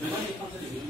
没关系放这里面